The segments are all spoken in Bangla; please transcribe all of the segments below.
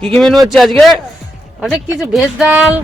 কি কি মেনু হচ্ছে আজকে? অনেক কিছু ভেজ ডাল।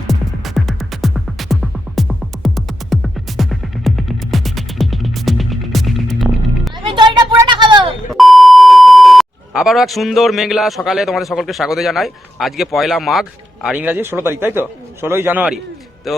আবারও এক সুন্দর মেঘলা সকালে তোমাদের সকলকে স্বাগত জানাই। আজকে পয়লা মাঘ আর ইংরাজি ষোলো তারিখ তাই তো? ষোলোই জানুয়ারি। তো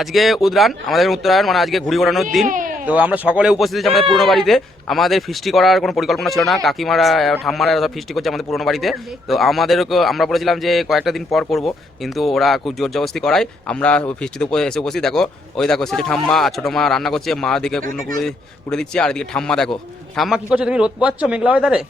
আজকে উদ্রান আমাদের উত্তরায়ণ মানে আজকে ঘুড়ি ওড়ানোর দিন। তো আমরা সকলে উপস্থিত আছি আমাদের পুরনো বাড়িতে। আমাদের ফিস্টি করার কোনো পরিকল্পনা ছিল না। কাকিমারা ঠাম্মারা সব ফিস্টি করছে আমাদের পুরনো বাড়িতে। তো আমাদেরও আমরা বলেছিলাম যে কয়েকটা দিন পর করব, কিন্তু ওরা খুব জোর জবস্তি করায়। আমরা ফিস্টিতে এসে উপস্থিত, দেখো, ওই দেখো সেটা ঠাম্মা আর ছোটো মা রান্না করছে, মা দিকে পূর্ণ করে করে দিচ্ছে, আর এদিকে ঠাম্মা, দেখো। ঠাম্মা, কি করছ? তুমি রোদ পাচ্ছ মেঘলা ওয়েদারে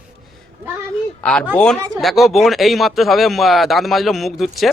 আর বোন, দেখো, বোন এই মাত্র সবে দাঁত মাজলো, মুখ ধুচ্ছে।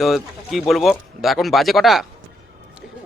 তো কি বলব? এখন বাজে কটা?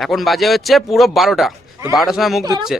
এখন বাজে হচ্ছে পুরো বারোটা। বারোটার সময় মুখ ধুচ্ছে।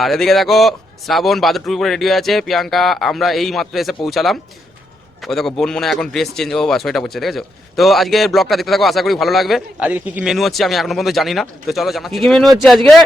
আর এদিকে দেখো শ্রাবণ বাদর টুপি করে রেডি হয়ে আছে। প্রিয়াঙ্কা আমরা এই মাত্র এসে পৌঁছালাম। ও দেখো বোন মনে এখন ড্রেস চেঞ্জ ও বা সোয়েটার পড়ছে দেখেছ? তো আজকে ব্লগটা দেখতে থাকো আশা করি ভালো লাগবে। আজকে কি কি মেনু হচ্ছে আমি এখনও পর্যন্ত জানি না। তো চলো জানা কি কি মেনু হচ্ছে আজকে?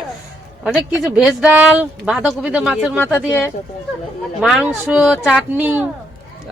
অনেক কিছু ভেজ ডাল বাঁধাকপিতে মাছের মাথা দিয়ে মাংস চাটনি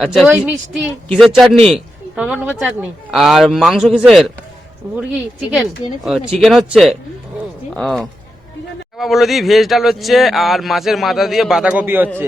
আচ্ছা দই মিষ্টি কিসের চাটনি? টমেটো চাটনি। আর মাংস কিসের? মুরগি চিকেন চিকেন হচ্ছে? ও। একবার বলে দিই ভেজ ডাল হচ্ছে আর মাছের মাথা দিয়ে বাঁধাকপি হচ্ছে।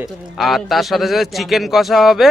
আর তার সাথে সাথে চিকেন কষা হবে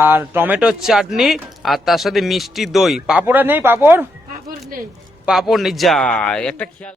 আর টমেটোর চাটনি আর তার সাথে মিষ্টি দই। পাপড় নেই পাপড়? পাপড় নেই। যায় একটা খেয়াল।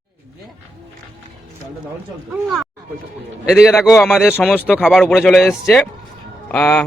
এদিকে দেখো আমাদের সমস্ত খাবার উপরে চলে এসছে।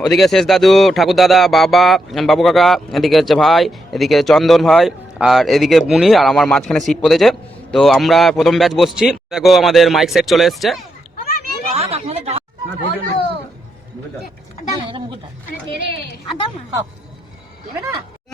ওদিকে শেষ দাদু ঠাকুর দাদা বাবা বাবু কাকা এদিকে হচ্ছে ভাই এদিকে চন্দন ভাই আর এদিকে বুনি আর আমার মাঝখানে সিট পড়েছে। তো আমরা প্রথম ব্যাচ বসছি। দেখো আমাদের মাইক সেট চলে এসছে।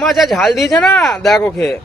মা যা ঝাল দিয়েছে না? দেখো খেয়ে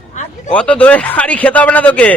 অত দই হাড়ি খেতে হবে না তোকে।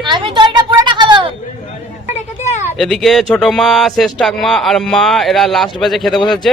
এদিকে ছোট মা শেষ ঠাকমা আর মা এরা লাস্ট ব্যাচে খেতে বসেছে।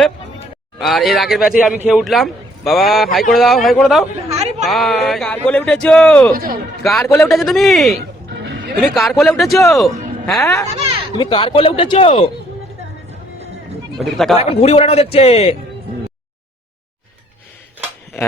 আর এর আগের ব্যাচে আমি খেয়ে উঠলাম। বাবা হাই করে দাও হাই করে দাও। হাই কার কোলে উঠেছো? কার কোলে উঠেছো তুমি? তুমি কার কোলে উঠেছো? হ্যাঁ? তুমি কার কোলে উঠেছো? এখন ঘুড়ি ওড়ানো দেখছে।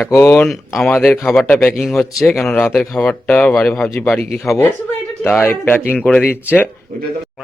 এখন আমাদের খাবারটা প্যাকিং হচ্ছে কেন রাতের খাবারটা বাড়ি ভাবছি বাড়ি কি খাব। তাই প্যাকিং করে দিচ্ছে।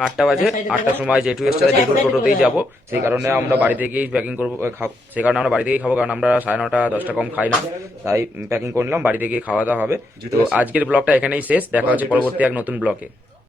আটটা বাজে আটটার সময় জেঠু এসছে জেঠু টোটোতেই যাব। সেই কারণে আমরা বাড়ি থেকেই প্যাকিং করব খাব। সেই কারণে আমরা বাড়ি থেকেই খাব কারণ আমরা সাড়ে নটা দশটা কম খাই না। তাই প্যাকিং করে নিলাম বাড়ি থেকেই খাওয়া দাওয়া হবে। তো আজকের ব্লগটা এখানেই শেষ। দেখা হচ্ছে পরবর্তী এক নতুন ব্লগে